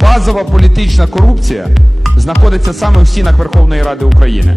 базова політична корупція знаходиться саме в стінах Верховної Ради України.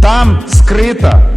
Там скрита,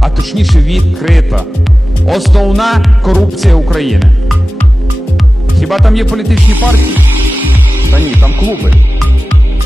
а точніше відкрита, основна корупція України. Хіба там є політичні партії? Та ні, там клуби.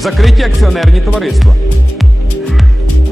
Закриті акціонерні товариства.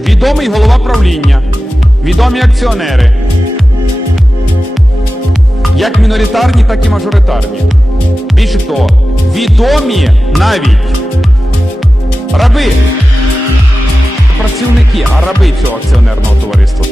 Відомий голова правління, відомі акціонери, як міноритарні, так і мажоритарні. Більше того, відомі навіть раби, працівники, а раби цього акціонерного товариства.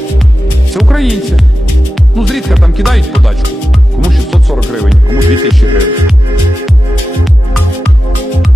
Це українці. Ну, зрідка там кидають подачку. Кому 640 гривень, кому 2000 гривень.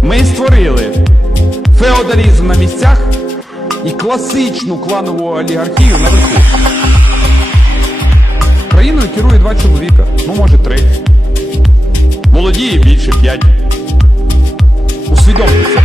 Ми створили феодалізм на місцях і класичну кланову олігархію наверху. Країною керує два чоловіка, ну може три. Молодіє більше п'ять. Усвідомте це.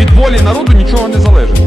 Від волі народу нічого не залежить.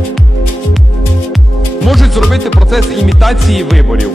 Можуть зробити процес імітації виборів.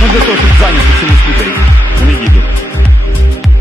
Ну для того, щоб зайняти чимось людей у неділю.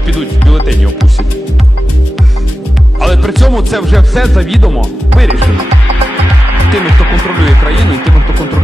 Підуть бюлетені опустять. Але при цьому це вже все завідомо вирішено. Тими, хто контролює країну і тими, хто контролює.